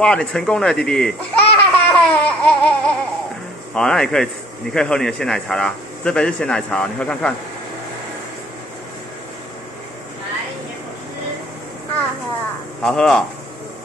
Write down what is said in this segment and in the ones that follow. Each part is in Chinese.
哇，你成功了，弟弟。好，那你可以，你可以喝你的鲜奶茶啦。这杯是鲜奶茶，你喝看看。来，好喝。好喝哦。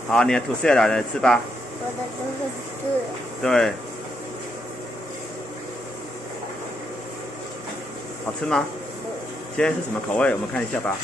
好，你的吐司也来了，吃吧。我的吐司。对。好吃吗？今天是什么口味？我们看一下吧。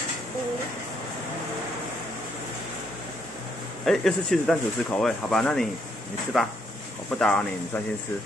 哎，又是 cheese 蛋吐司口味，好吧？那你你吃吧，我不打扰你，你专心吃。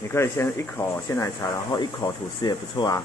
你可以先一口鲜奶茶，然后一口吐司也不错啊。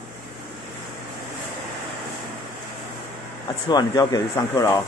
啊，吃完你就要给我去上课了哦。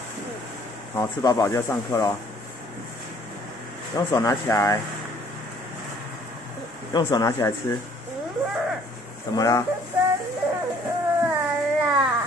好，吃饱饱就要上课喽。用手拿起来，用手拿起来吃。怎么了？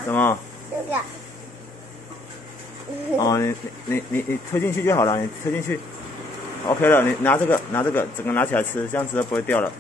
什么？这个。哦，你你你你推进去就好了，你推进去，OK 了。你拿这个拿这个，整个拿起来吃，这样子就不会掉了。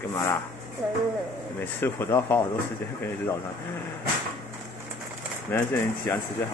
干嘛啦？每次，我都要花好多时间给你吃早餐。没关系，你喜欢吃就好。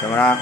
怎么啦？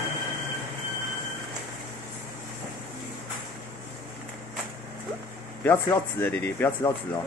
不要吃到纸啊，弟弟！不要吃到纸哦，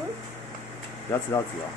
不要吃到纸哦。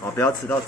哦，不要吃到纸，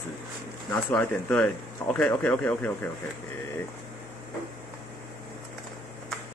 拿出来一点，对，OK，OK，OK，OK，OK，OK，OK。